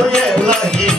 দোয়ে লাগি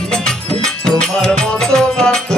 তোমার মতো মাত্র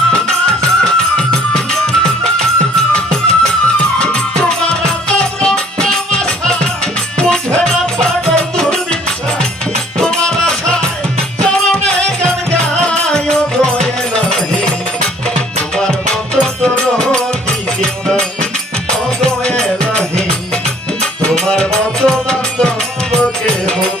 আমার মতো বাস্তবকে হোক